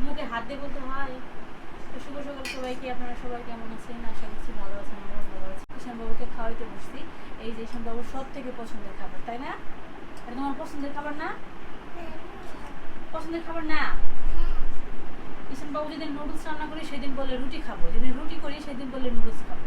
মুখে হাত দিয়ে বলতে হয়। খাবার না? পছন্দের খাবার না? পছন্দের বাবু যেদিন নুডলস রান্না করি, সেদিন বলে রুটি খাব। যেদিন রুটি করি, সেদিন বলে নুডলস খাব।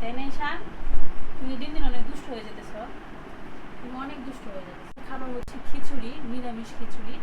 তাই না, ঈশান? তুমি দিন দিন অনেক দুষ্ট হয়ে যেতেছ। অনেক দুষ্ট হয়ে যাচ্ছে খাবার হচ্ছে খিচুড়ি, নিরামিষ খিচুড়ি।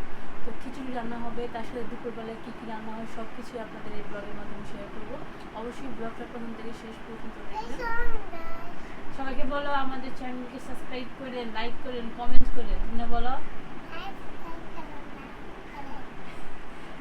তো খিচুড়ি রান্না হবে, তার সাথে দুপুরবেলায় কী কী রান্না হয় সব কিছুই আপনাদের এই ব্লগের মাধ্যমে শেয়ার করব। অবশ্যই ব্লগটা প্রথম থেকে শেষ পর্যন্ত সবাইকে বলো, আমাদের চ্যানেলকে সাবস্ক্রাইব করেন লাইক করেন কমেন্ট করেন তুমি বলো?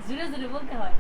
জোরে জোরে বলতে হয়।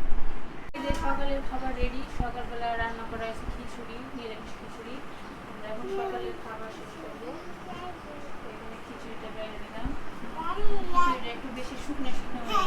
সকালের খাবার রেডি সকালবেলা রান্না করা আছে খিচুড়ি, নিরামিষ খিচুড়ি। আমরা এখন সকালের খাবার শেষ করব। খিচুড়িটা একটু বেশি শুকনো শুকনো হয়ে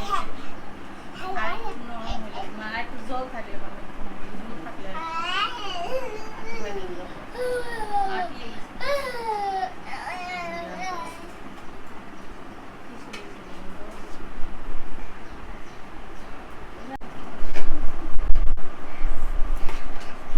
আর একটু নরম হয়ে যাবে। মা, একটু জল থাকলে ভালো হতো না জল থাকলে আর একটু হয়ে যাবে। আর কি এই খিচুড়ি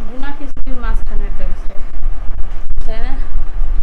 ভুনা খিচুড়ির মাঝখানে একটা আছে তাই না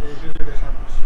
এই খিচুড়িটা স্বাদ বেশি।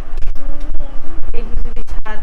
এই খিচুড়ি ছাদ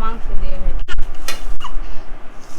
মাংস দিয়ে হয়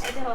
এই দেখো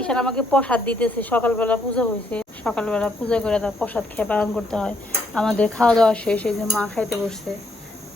ঈশান আমাকে প্রসাদ দিতেছে, সকালবেলা পূজা হয়েছে। সকালবেলা পূজা করে তার প্রসাদ খেয়ে পালন করতে হয়। আমাদের খাওয়া দাওয়া শেষ, এই যে মা খাইতে বসছে।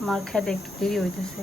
মার খাইতে একটু দেরি হইতেছে।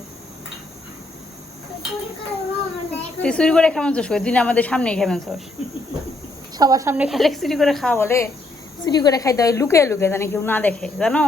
তুই চুরি করে খাবেন চোস দিন আমাদের সামনেই খাবেন চোস সবার সামনে খেলে চুরি করে খাওয়া বলে। চুরি করে খাইতে হয় লুকে লুকে জানি কেউ না দেখে, জানো?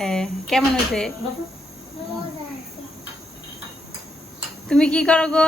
হ্যাঁ কেমন হয়েছে? তুমি কি করো গো?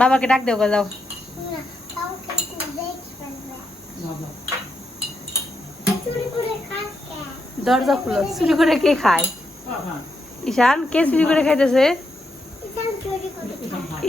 বাবাকে ডাক দেও গো, যাও। দরজা খুলো, চুরি করে কে খায়? ঈশান, কে চুরি করে খাইতেছে?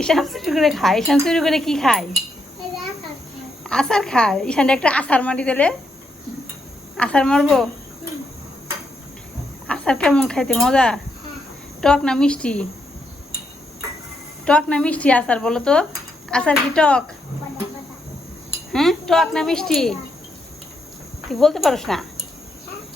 ঈশান চুরি করে খায়? ঈশান চুরি করে কি খায়? আচার খায়। ঈশান একটা আচার মারি দিলে। আচার মারবো? আচার কেমন খাইতে? মজা? টক না মিষ্টি? টক না মিষ্টি আচার বলো তো? আচার কি টক? হ্যাঁ? টক না মিষ্টি? তুই বলতে পারোস না।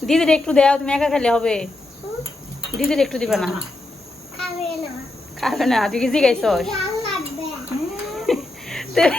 দিদির একটু দেও তুমি একা খেলে হবে। দিদির একটু দিবে না। খাবে না। তুই কি জিজ্ঞাসস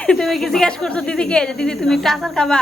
তুমি- কি জিজ্ঞাসা করছ দিদিকে? দিদি তুমি একটু আচার খাবা?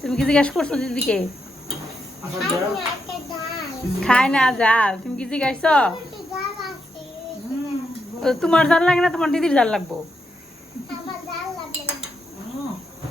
তুমি কি জিজ্ঞাসা করছ দিদিকে। খায় না জাল। তুমি কি জিজ্ঞাসছ তোমার জাল লাগে না তোমার দিদির জাল লাগবো।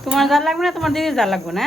তোমার জাল লাগবে না তোমার দিদির জাল লাগবো না?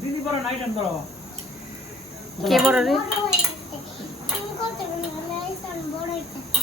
দিদি বড় না ইটান বড়? কে বড় রে?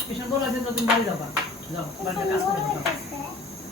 কিষণ বড় তুমি বাড়ি যাবা। যাও বাড়িতে কাজ করে যাও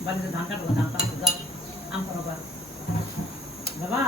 বাড়িতে ধান কাটো ধান কাটো যাও আম করো বার বাবা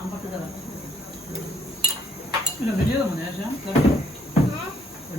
আম করতে যাবা এটা ভিডিও মনে আছে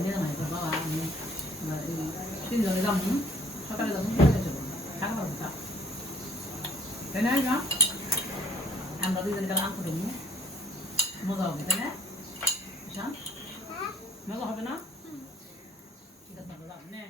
নিয়ে যাব এটা বাবা আমি এই তিনজনে যাব সকালে যাব সকালে যাব থাকা পাবো তা তাই না যা আমরা দুজন গেলে আম করব মজা হবে তাই না ঈশান মজা হবে না ঠিক আছে বাবা নে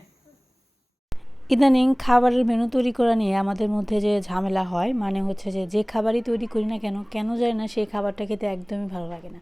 ইদানিং খাবারের মেনু তৈরি করা নিয়ে আমাদের মধ্যে যে ঝামেলা হয় মানে হচ্ছে যে যে খাবারই তৈরি করি না কেন কেন যায় না সেই খাবারটা খেতে একদমই ভালো লাগে না।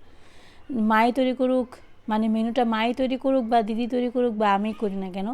মাই তৈরি করুক মানে মেনুটা মাই তৈরি করুক বা দিদি তৈরি করুক বা আমি করি না কেন,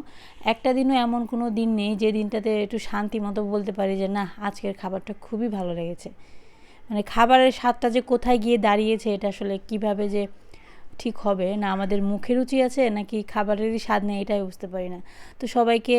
একটা দিনও এমন কোনো দিন নেই যে দিনটাতে একটু শান্তি মতো বলতে পারি যে, না, আজকের খাবারটা খুবই ভালো লেগেছে। মানে খাবারের স্বাদটা যে কোথায় গিয়ে দাঁড়িয়েছে এটা আসলে কীভাবে যে ঠিক হবে, না আমাদের মুখে রুচি আছে নাকি খাবারেরই স্বাদ নেই এটাই বুঝতে পারি না। তো সবাইকে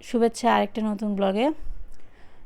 শুভেচ্ছা আরেকটা নতুন ব্লগে।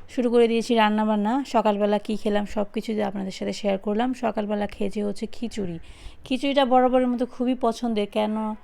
শুরু করে দিয়েছি রান্না বান্না সকালবেলা কী খেলাম সব কিছু আপনাদের সাথে শেয়ার করলাম। সকালবেলা খেয়েছি হচ্ছে খিচুড়ি। খিচুড়িটা বরাবরের মতো খুবই পছন্দের। কেন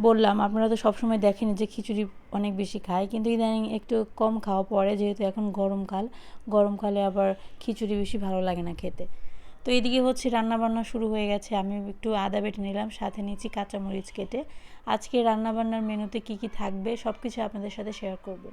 বললাম, আপনারা তো সবসময় দেখেনি যে খিচুড়ি অনেক বেশি খায়। কিন্তু ইদানিং একটু কম খাওয়া পড়ে, যেহেতু এখন গরমকাল গরমকালে আবার খিচুড়ি বেশি ভালো লাগে না খেতে। তো এদিকে হচ্ছে রান্নাবান্না শুরু হয়ে গেছে। আমি একটু আদা বেটে নিলাম, সাথে নিয়েছি কাঁচামরিচ কেটে। আজকে রান্নাবান্নার মেনুতে কি কি থাকবে সব কিছু আপনাদের সাথে শেয়ার করব।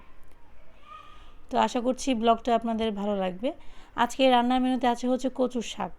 তো আশা করছি ব্লগটা আপনাদের ভালো লাগবে। আজকে রান্নার মেনুতে আছে হচ্ছে কচুর শাক।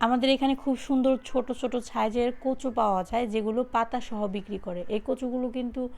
আমাদের এখানে খুব সুন্দর ছোট ছোট সাইজের কচু পাওয়া যায়, যেগুলো পাতা সহ বিক্রি করে। এই কচুগুলো কিন্তু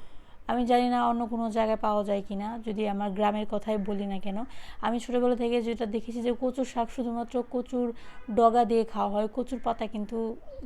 আমি জানি না অন্য কোনো জায়গায় পাওয়া যায় কি না যদি আমার গ্রামের কথাই বলি না কেন। আমি ছোটোবেলা থেকে যেটা দেখেছি যে কচুর শাক শুধুমাত্র কচুর ডগা দিয়ে খাওয়া হয়, কচুর পাতা কিন্তু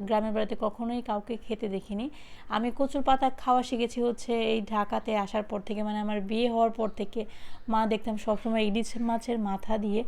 গ্রামের বাড়িতে কখনোই কাউকে খেতে দেখিনি। আমি কচুর পাতা খাওয়া শিখেছি হচ্ছে এই ঢাকাতে আসার পর থেকে মানে আমার বিয়ে হওয়ার পর থেকে মা দেখতাম সবসময় ইলিশ মাছের মাথা দিয়ে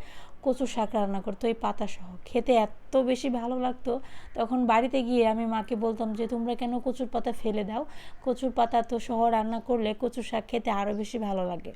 কচুর শাক রান্না করতো, এই পাতা সহ খেতে এত বেশি ভালো লাগতো। তখন বাড়িতে গিয়ে আমি মাকে বলতাম যে, তোমরা কেন কচুর পাতা ফেলে দাও? কচুর পাতা তো সহ রান্না করলে কচুর শাক খেতে আরও বেশি ভালো লাগে।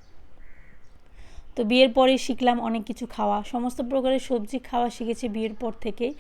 তো বিয়ের পরেই শিখলাম অনেক কিছু খাওয়া। সমস্ত প্রকারের সবজি খাওয়া শিখেছি বিয়ের পর থেকেই।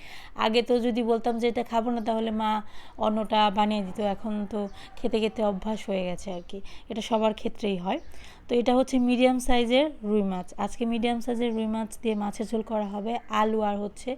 আগে তো যদি বলতাম যে, এটা খাব না, তাহলে মা অন্যটা বানিয়ে দিত। এখন তো খেতে খেতে অভ্যাস হয়ে গেছে আর কি। এটা সবার ক্ষেত্রেই হয়। তো এটা হচ্ছে মিডিয়াম সাইজের রুই মাছ। আজকে মিডিয়াম সাইজের রুই মাছ দিয়ে মাছের ঝোল করা হবে। আলু আর হচ্ছে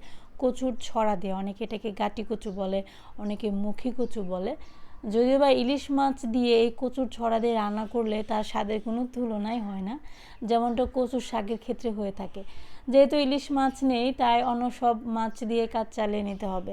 কচুর ছড়া দিয়ে। অনেকে এটাকে গাটি কচু বলে, অনেকে মুখী কচু বলে। যদিও বা ইলিশ মাছ দিয়ে এই কচুর ছড়া দিয়ে রান্না করলে তার স্বাদের কোনো তুলনাই হয় না, যেমনটা কচুর শাকের ক্ষেত্রে হয়ে থাকে। যেহেতু ইলিশ মাছ নেই, তাই অন্য সব মাছ দিয়ে কাজ চালিয়ে নিতে হবে।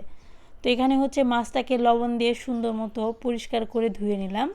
তো এখানে হচ্ছে মাছটাকে লবণ দিয়ে সুন্দর মতো পরিষ্কার করে ধুয়ে নিলাম।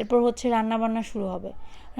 এরপর হচ্ছে রান্নাবান্না শুরু হবে।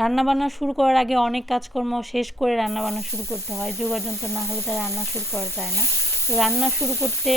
রান্নাবান্না শুরু করার আগে অনেক কাজকর্ম শেষ করে রান্নাবান্না শুরু করতে হয়। যোগাযন্ত্র না হলে তার রান্না শুরু করা যায় না। তো রান্না শুরু করতে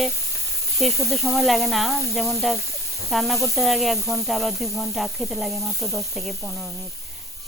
শেষ হতে সময় লাগে না। যেমনটা রান্না করতে লাগে এক ঘণ্টা বা দুই ঘণ্টা খেতে লাগে মাত্র দশ থেকে পনেরো মিনিট।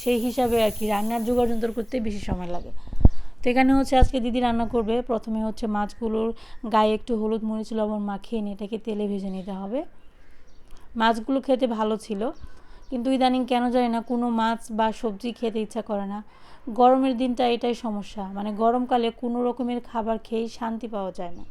সেই হিসাবে আর কি রান্নার যোগাযন্ত্র করতে বেশি সময় লাগে। তো এখানে হচ্ছে আজকে দিদি রান্না করবে। প্রথমে হচ্ছে মাছগুলোর গায়ে একটু হলুদ মরিচ, লবণ মাখিয়ে নিয়ে এটাকে তেলে ভেজে নিতে হবে। মাছগুলো খেতে ভালো ছিল। কিন্তু ইদানিং কেন জানি না কোনো মাছ বা সবজি খেতে ইচ্ছা করে না। গরমের দিনটা এটাই সমস্যা। মানে গরমকালে কোনো রকমের খাবার খেয়েই শান্তি পাওয়া যায় না।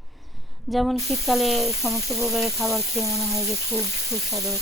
যেমন শীতকালে সমস্ত প্রকারের খাবার খেয়ে মনে হয় যে খুব সুস্বাদু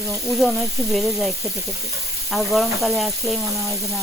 এবং ওজনও একটু বেড়ে যায় খেতে খেতে। আর গরমকালে আসলেই মনে হয় যে না,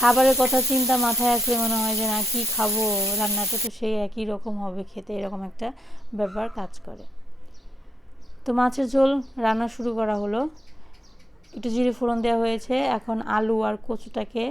খাবারের কথা চিন্তা মাথায় আসলে মনে হয় যে না, কী খাব? রান্নাটা তো সেই একই রকম হবে খেতে, এরকম একটা ব্যাপার কাজ করে। তো মাছের ঝোল রান্না শুরু করা হলো। একটু জিরে ফোড়ন দেওয়া হয়েছে। এখন আলু আর কচুটাকে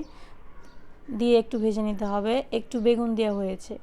দিয়ে একটু ভেজে নিতে হবে। একটু বেগুন দেওয়া হয়েছে।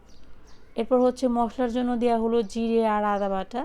এরপর হচ্ছে মশলার জন্য দেওয়া হলো জিরে আর আদা বাটা।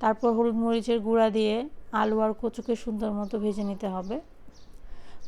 তারপর হলুদ মরিচের গুঁড়া দিয়ে আলু আর কচুকে সুন্দর মতো ভেজে নিতে হবে।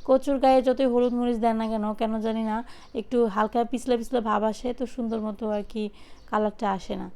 কচুর গায়ে যতই হলুদ মরিচ দেন না কেন কেন জানি না, একটু হালকা পিছলা পিছলা ভাব আসে, তো সুন্দর মতো আর কি কালারটা আসে না।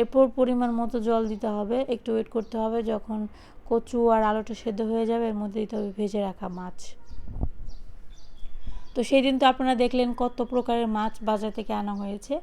এরপর পরিমাণ মতো জল দিতে হবে, একটু ওয়েট করতে হবে যখন কচু আর আলুটা সেদ্ধ হয়ে যাবে, এর মধ্যে দিতে হবে ভেজে রাখা মাছ। তো সেই দিন তো আপনারা দেখলেন কত প্রকারের মাছ বাজার থেকে আনা হয়েছে।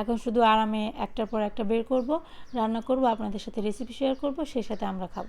এখন শুধু আরামে একটার পর একটা বের করব, রান্না করব, আপনাদের সাথে রেসিপি শেয়ার করব, সেই সাথে আমরা খাব।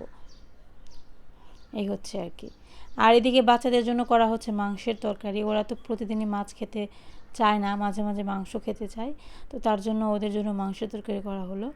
এই হচ্ছে আর কি। আর এদিকে বাচ্চাদের জন্য করা হচ্ছে মাংসের তরকারি। ওরা তো প্রতিদিনই মাছ খেতে চায় না, মাঝে মাঝে মাংস খেতে চায়। তো তার জন্য ওদের জন্য মাংসের তরকারি করা হলো।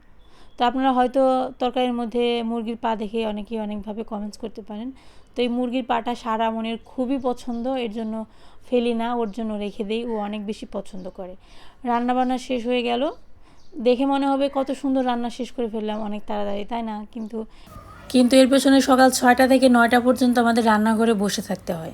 তো আপনারা হয়তো তরকারির মধ্যে মুরগির পা দেখে অনেকেই অনেকভাবে কমেন্টস করতে পারেন। তো এই মুরগির পাটা সারা মনের খুবই পছন্দ, এর জন্য ফেলি না, ওর জন্য রেখে দেই, ও অনেক বেশি পছন্দ করে। রান্নাবান্না শেষ হয়ে গেল। দেখে মনে হবে কত সুন্দর রান্না শেষ করে ফেললাম, অনেক তাড়াতাড়ি, তাই না? কিন্তু কিন্তু এর পেছনে সকাল ছয়টা থেকে নয়টা পর্যন্ত আমাদের রান্নাঘরে বসে থাকতে হয়।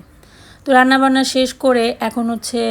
তো রান্নাবান্না শেষ করে এখন হচ্ছে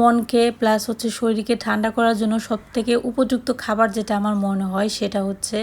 মনকে প্লাস হচ্ছে শরীরকে ঠান্ডা করার জন্য সব থেকে উপযুক্ত খাবার যেটা আমার মনে হয় সেটা হচ্ছে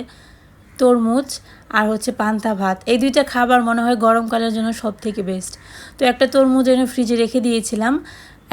তরমুজ আর হচ্ছে পান্তা ভাত। এই দুইটা খাবার মনে হয় গরমকালের জন্য সব থেকে বেস্ট তো একটা তরমুজ এনে ফ্রিজে রেখে দিয়েছিলাম,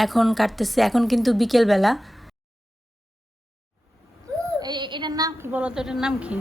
এখন কাটতেছে। এখন কিন্তু বিকেলবেলা। এটার নাম কি বলো তো? এটার নাম কি?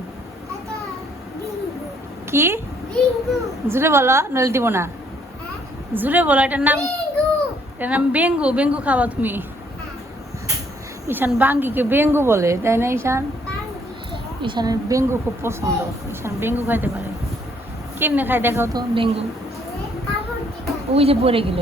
কি? জুড়ে বলো নইলে দিব না। জুড়ে বলো এটার নাম এটার নাম বেঙ্গু বেঙ্গু খাওয়া তুমি। ঈশান বাঙ্গিকে বেঙ্গু বলে তাই না ঈশান? ঈশানের বেঙ্গু খুব পছন্দ। ঈশান বেঙ্গু খাইতে পারে। কেমনে খাই দেখাও তো বেঙ্গু। ওই যে পড়ে গেল।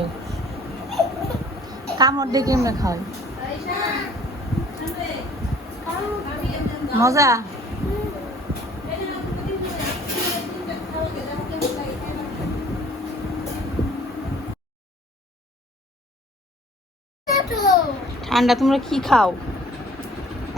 কামড় দিয়ে কেমনে খাওয়াই মজা? ঠান্ডা তোমরা কি খাও?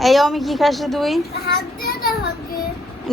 এই আমি কি খাস তুই?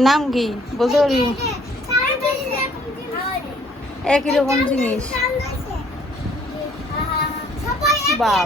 নাম কি? বলতে পারবি? একই রকম জিনিস। বাবা।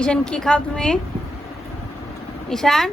ঈশান কি খাও তুমি? ঈশান?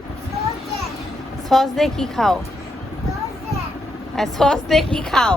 সস দিয়ে কি খাও? সস দিয়ে কি খাও?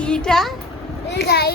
সহজে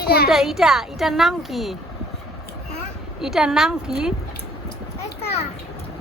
কোনটা? ইটা ইটার নাম কি? হ্যাঁ? ইটার নাম কি?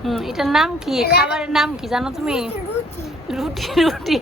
হুম এটার নাম কি? খাবারের নাম কি জানো তুমি? রুটি রুটি।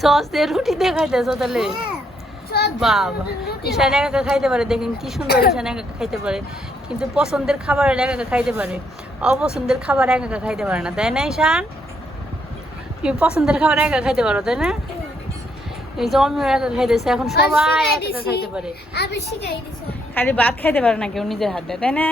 সস দিয়ে রুটি দিয়ে খাইতেছো তাহলে? হ্যাঁ বাবা ঈশান একা একা খাইতে পারে। দেখেন কি সুন্দর ঈশান একা একা খাইতে পারে। কিন্তু পছন্দের খাবার একা একা খাইতে পারে। অপছন্দের খাবার একা একা খাইতে পারে না তাই না ঈশান? তুমি পছন্দের খাবার একা খাইতে পারো তাই না? এই খাইতেছে এখন সবাই খাইতে পারে। খালি ভাত খাইতে পারে না কেউ নিজের হাত তাই না?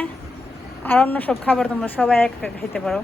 আর অন্য সব খাবার তোমরা সবাই একা খাইতে পারো।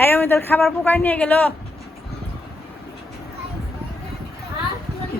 আমি তোর খাবার পোকায় নিয়ে গেল।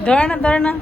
ধরে না ধরে না।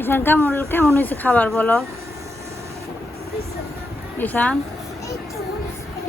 ঈশান কেমন কেমন হয়েছে খাবার বলো? ঈশান?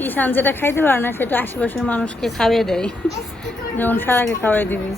ঈশান যেটা খাইতে পারে না সেটা আশেপাশের মানুষকে খাওয়িয়ে দেয়। যেমন সারাকে খাওয়াই দিবি।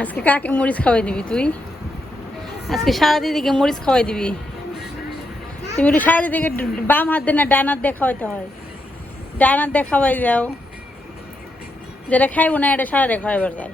আজকে কাকে মরিচ খাওয়াই দিবি তুই? আজকে সারা দিদিকে মরিচ খাওয়াই দিবি। তুমি একটু সারা দিদিকে বাম হাত দিয়ে না ডান হাত দিয়ে খাওয়াইতে হয়। ডান হাত দিয়ে খাওয়াই দাও। যেটা খাইবো না এটা সারা দিয়ে খাওয়াইবার যায়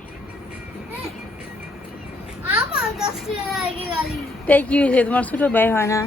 তাই কি হয়েছে তোমার ছোট ভাই হয় না।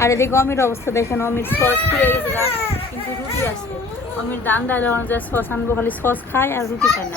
আর এদিকে অমির অবস্থা দেখেন অমির সস ফিরে গেছে কিন্তু রুটি আছে। অমির দেয় যখন যায় সস আনব খালি সস খায় আর রুটি খায় না।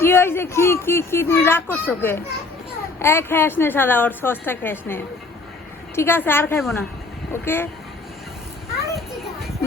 কি হয়েছে? কি কি কি? তুমি রাগ করছ কে? এক খাস নে সারা ওর সসটা খাস নে। ঠিক আছে আর খাইবো না ওকে?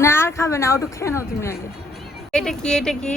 না আর খাবে না ওটু খেয়ে নাও তুমি আগে। এটা কি এটা কি?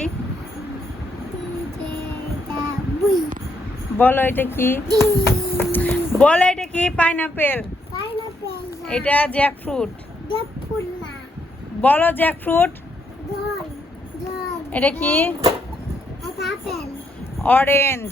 বলো এটা কি? বলো এটা কি? পাইনাপেল এটা জ্যাক ফ্রুট বলো জ্যাক ফ্রুট এটা কি? অরেঞ্জ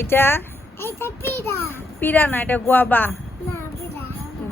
এটা পিরা। না এটা গোয়াবা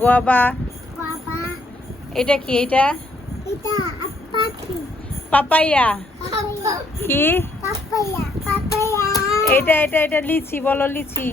গোয়াবা এটা কি এটা পাপাইয়া। কি? এটা এটা এটা লিচি বলো লিচি।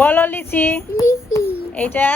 বলো লিচি। এটা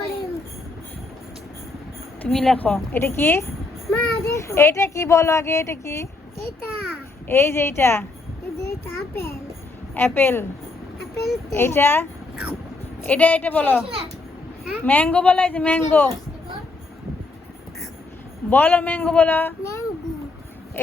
অরেঞ্জ তুমি লেখো। এটা কি? এটা কি বলো আগে এটা কি? এই যে এটা এটা অ্যাপেল। এইটা এটা? এটা বলো। ম্যাঙ্গো বলো এই যে ম্যাঙ্গো। বলো ম্যাঙ্গো বলো।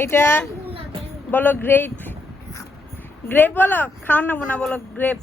এইটা? বলো গ্রেপ। গ্রেপ বলো? খাও না না বলো গ্রেপ।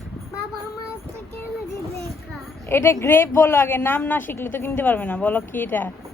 এটা গ্রেপ বলো আগে নাম না শিখলে তো কিনতে পারবে না। বলো কি এটা? হ্যাঁ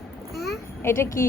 এটা কি?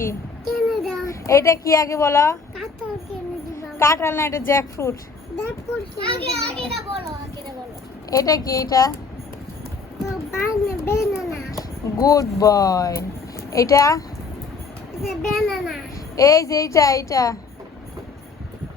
এটা কি আগে বলো? কাঁঠাল কেন দিবা কাঁঠাল না এটা জ্যাক ফ্রুট দেখুন আগে আগে না বলো আগে না বলো। এটা কি এটা? Good boy. এটা? এই যে এইটা এইটা।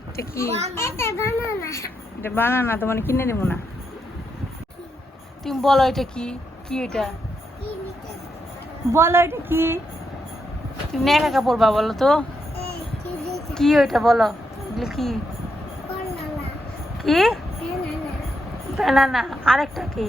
এটা কি? এটা বানানা। এটা বানানা তোমার কিনে দেবো না। তুমি বলো এটা কি? কি এটা? বলো এটা কি? তুমি একা একা পড়বা বলো তো? কি ওইটা বলো? কি? কি? ব্যানানা আরেকটা কি?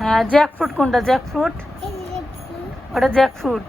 হ্যাঁ জ্যাক ফ্রুট কোনটা? জ্যাক ফ্রুট ওটা জ্যাক ফ্রুট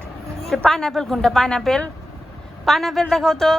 পাইনাপেল কোনটা? পাইনাপেল পাইনাপেল দেখাও তো।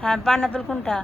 হ্যাঁ পাইনাপেল কোনটা?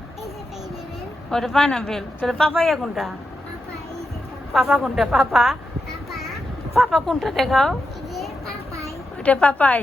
ওটা পাইনাপেল তাহলে পাপাইয়া কোনটা? পাপা কোনটা? পাপা? পাপা কোনটা দেখাও? যে পাপাই?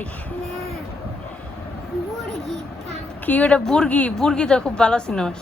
কি ওটা বুর্গি বুর্গি তো খুব ভালো মুরগি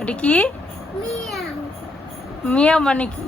ওটা কি? মিয়া মানে কি?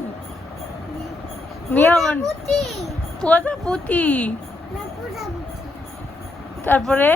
মিয়া মানে পুতি প্রজাপতি। পুতি তারপরে তারপরে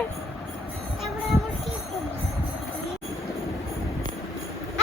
আবার কি করব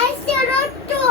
আই সি রট্টো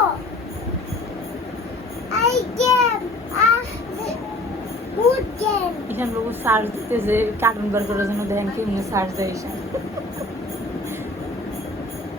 আই গেম আহ গুড এখানে বাবু সার্চ দিতেছে কার্টুন বার করার জন্য দেখেন কেমনি সার্চ দেয়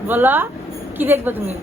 বলো কি দেখব তুমি?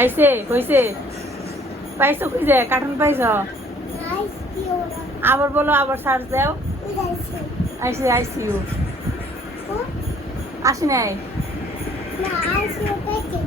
আইসে কইছে? পাইছো কইছে? কার্টুন পাইছো? আবার বলো আবার সার্চ দাও। আইসি আইসিইউ ও। আসি নাই? না আইসিও প্যাকেট।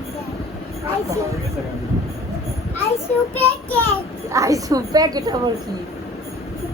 আইসিইউ প্যাকেট আবার কি বুট আবার চুপ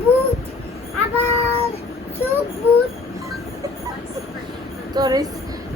বুট তোর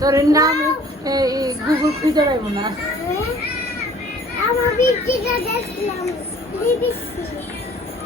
তোর নাম গুগল খুঁজে পাইব না।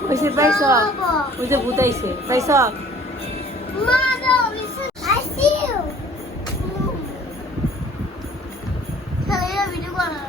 কইছে পাইছ ওই যে ভূতাইছে পাইছ মাদো আইসিও খালি ভিডিও করা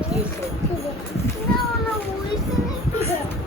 কি হইছে? না না বুঝতে না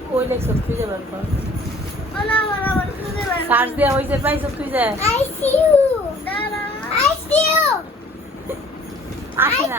কই সার্চ দেওয়া হয়েছে পাইছ আসে না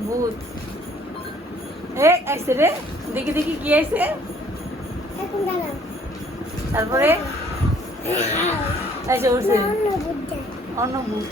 ভূত এ আইসে রে দেখি দেখি কি দাঁড়া তারপরে আইসে উঠছে অন্য ভূত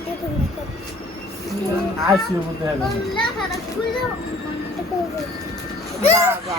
বাবা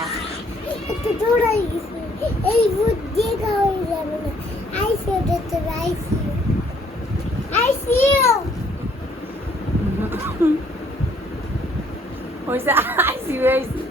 একটু দৌড়াই গেছে। এই ভূত দিয়ে খাওয়াই যাবে না। আইসিউ দেখতে আইসিউ আইসিউ হয়েছে আইসিইউ আইসি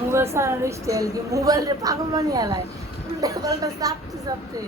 মোবাইল সারানোর স্টাইল কি? মোবাইলের পাগল বানিয়ে আলায়। মোবাইলটা চাপতে চাপতে।